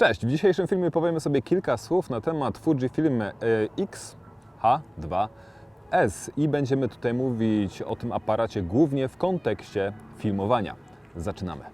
Cześć! W dzisiejszym filmie powiemy sobie kilka słów na temat Fujifilm e, X-H2S i będziemy tutaj mówić o tym aparacie głównie w kontekście filmowania. Zaczynamy.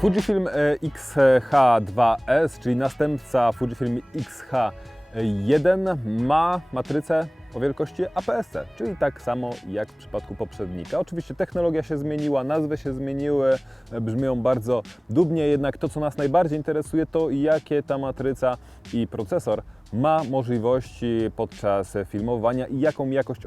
Fujifilm e, X-H2S, czyli następca Fujifilm X-H1 ma matrycę o wielkości APS-C, czyli tak samo jak w przypadku poprzednika. Oczywiście technologia się zmieniła, nazwy się zmieniły, e, brzmią bardzo dubnie, jednak to co nas najbardziej interesuje to jakie ta matryca i procesor ma możliwości podczas filmowania i jaką jakość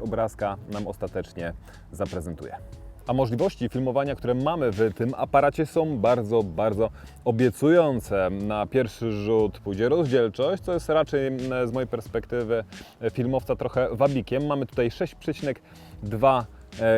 obrazka nam ostatecznie zaprezentuje. A możliwości filmowania, które mamy w tym aparacie są bardzo, bardzo obiecujące. Na pierwszy rzut pójdzie rozdzielczość, co jest raczej mm, z mojej perspektywy e, filmowca trochę wabikiem. Mamy tutaj 6,2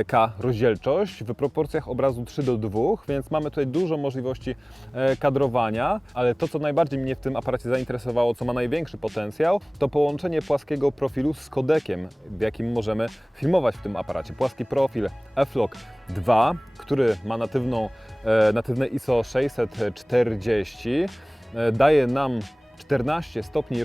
K rozdzielczość w proporcjach obrazu 3 do 2, więc mamy tutaj dużo możliwości e, kadrowania, ale to co najbardziej mnie w tym aparacie zainteresowało, co ma największy potencjał, to połączenie płaskiego profilu z kodekiem, w jakim możemy filmować w tym aparacie. Płaski profil f-log 2, który ma natywną, e, natywne ISO 640, e, daje nam 14 stopni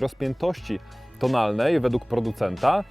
rozpiętości tonalnej według producenta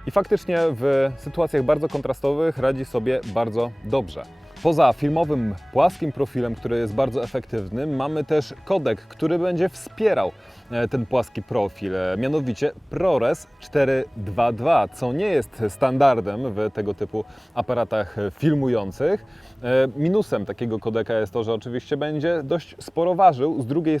i faktycznie w sytuacjach bardzo kontrastowych radzi sobie bardzo dobrze. Poza filmowym płaskim profilem, który jest bardzo efektywny, mamy też kodek, który będzie wspierał e, ten płaski profil, e, mianowicie ProRes 422, co nie jest standardem w tego typu aparatach filmujących. E, Minusem takiego kodeka jest to, że oczywiście będzie dość sporo ważył. Z drugiej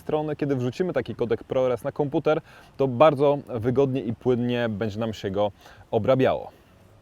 strony, kiedy wrzucimy taki kodek ProRes na komputer, to bardzo wygodnie i płynnie będzie nam się go obrabiało.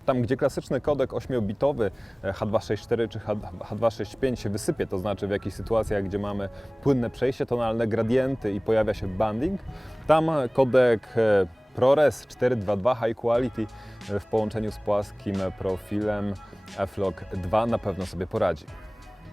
Tam, gdzie klasyczny kodek 8-bitowy e, H264 czy H265 się wysypie, to znaczy w jakichś sytuacjach, gdzie mamy płynne przejście tonalne, gradienty i pojawia się banding, tam kodek e, ProRes 422 High Quality e, w połączeniu z płaskim profilem F-Log 2 na pewno sobie poradzi.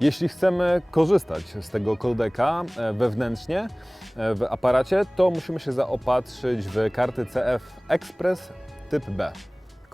Jeśli chcemy korzystać z tego kodeka wewnętrznie w aparacie, to musimy się zaopatrzyć w karty CF Express typ B.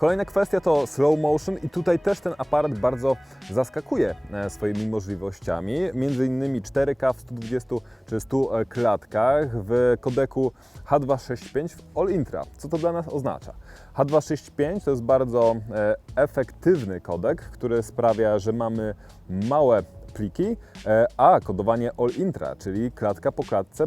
Kolejna kwestia to slow motion i tutaj też ten aparat bardzo zaskakuje e, swoimi możliwościami. Między innymi 4K w 120 czy 100 klatkach w kodeku H265 w All Intra. Co to dla nas oznacza? H265 to jest bardzo e, efektywny kodek, który sprawia, że mamy małe pliki, e, a kodowanie all intra, czyli klatka po klatce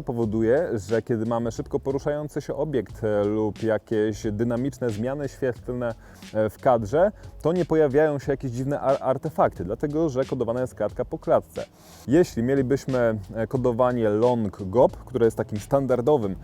powoduje, że kiedy mamy szybko poruszający się obiekt e, lub jakieś dynamiczne zmiany świetlne e, w kadrze, to nie pojawiają się jakieś dziwne ar- artefakty, dlatego że kodowana jest klatka po klatce. Jeśli mielibyśmy kodowanie long GOP, które jest takim standardowym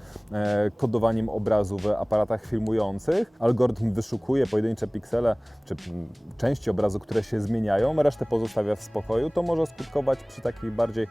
kodowaniem obrazu w aparatach filmujących, algorytm wyszukuje pojedyncze piksele czy części obrazu, które się zmieniają, resztę pozostawia w spokoju, to może skutkować przy takich bardziej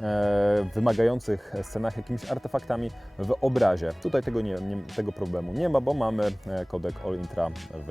e, wymagających scenach jakimiś artefaktami w obrazie. Tutaj tego, nie, nie, tego problemu nie ma, bo mamy e, kodek All Intra w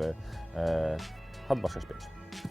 e, H265.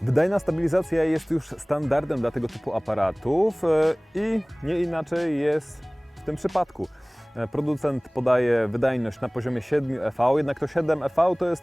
Wydajna stabilizacja jest już standardem dla tego typu aparatów e, i nie inaczej jest w tym przypadku. E, Producent podaje wydajność na poziomie 7 EV, jednak to 7 EV to jest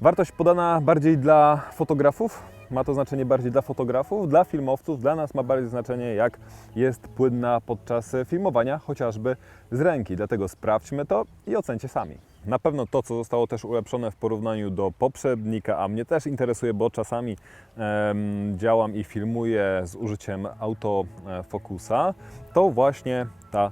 wartość podana bardziej dla fotografów. Ma to znaczenie bardziej dla fotografów, dla filmowców, dla nas ma bardziej znaczenie, jak jest płynna podczas filmowania, chociażby z ręki. Dlatego sprawdźmy to i ocencie sami. Na pewno to, co zostało też ulepszone w porównaniu do poprzednika, a mnie też interesuje, bo czasami em, działam i filmuję z użyciem autofokusa, to właśnie ta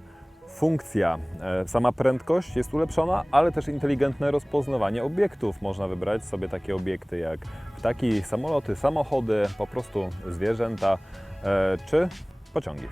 funkcja. E, Sama prędkość jest ulepszona, ale też inteligentne rozpoznawanie obiektów. Można wybrać sobie takie obiekty jak ptaki, samoloty, samochody, po prostu zwierzęta e, czy pociągi.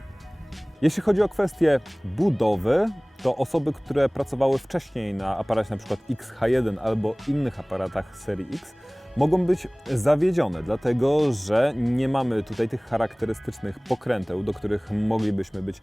Jeśli chodzi o kwestię budowy, to osoby, które pracowały wcześniej na aparacie np. XH1 albo innych aparatach serii X, mogą być zawiedzione, dlatego że nie mamy tutaj tych charakterystycznych pokręteł, do których moglibyśmy być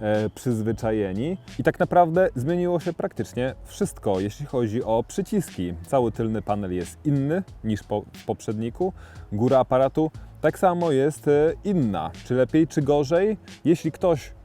e, przyzwyczajeni. I tak naprawdę zmieniło się praktycznie wszystko, jeśli chodzi o przyciski. Cały tylny panel jest inny niż po, w poprzedniku. Góra aparatu tak samo jest e, inna. Czy lepiej, czy gorzej? Jeśli ktoś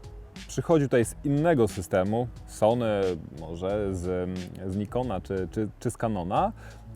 przychodzi tutaj z innego systemu, Sony, może z, z Nikona czy, czy, czy z Canona,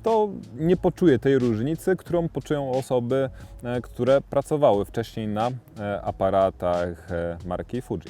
to nie poczuje tej różnicy, którą poczują osoby, e, które pracowały wcześniej na e, aparatach e, marki Fuji.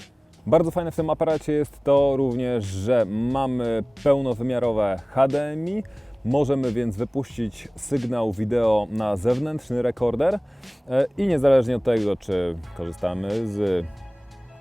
Bardzo fajne w tym aparacie jest to również, że mamy pełnowymiarowe HDMI. Możemy więc wypuścić sygnał wideo na zewnętrzny rekorder i niezależnie od tego, czy korzystamy z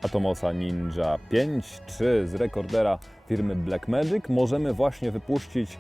Atomosa Ninja 5 czy z rekordera firmy Blackmagic, możemy właśnie wypuścić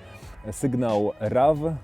sygnał RAW, e,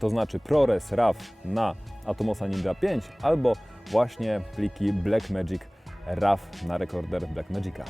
to znaczy ProRes RAW na Atomosa Ninja 5 albo właśnie pliki Blackmagic RAW na rekorder Blackmagica.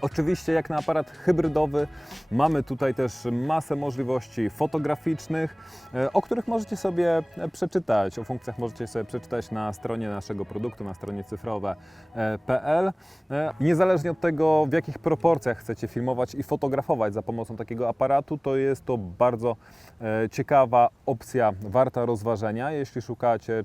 Oczywiście jak na aparat hybrydowy mamy tutaj też masę możliwości fotograficznych, e, o których możecie sobie e, przeczytać. O funkcjach możecie sobie przeczytać na stronie naszego produktu, na stronie cyfrowe.pl. E, Niezależnie od tego, w jakich proporcjach chcecie filmować i fotografować za pomocą takiego aparatu, to jest to bardzo e, ciekawa opcja, warta rozważenia, jeśli szukacie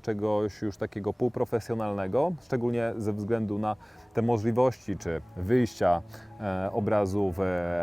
czegoś już takiego półprofesjonalnego, szczególnie ze względu na te możliwości, czy wyjścia e, obrazu w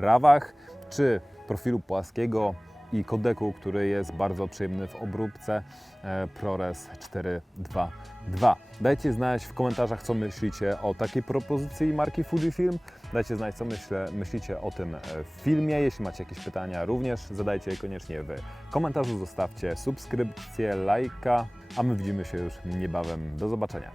rawach, czy profilu płaskiego i kodeku, który jest bardzo przyjemny w obróbce e, ProRes 422. Dajcie znać w komentarzach, co myślicie o takiej propozycji marki Fujifilm. Dajcie znać, co myślę, myślicie o tym e, filmie. Jeśli macie jakieś pytania, również zadajcie je koniecznie w komentarzu. Zostawcie subskrypcję, lajka, a my widzimy się już niebawem. Do zobaczenia.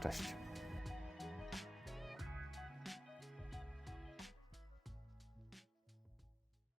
Cześć!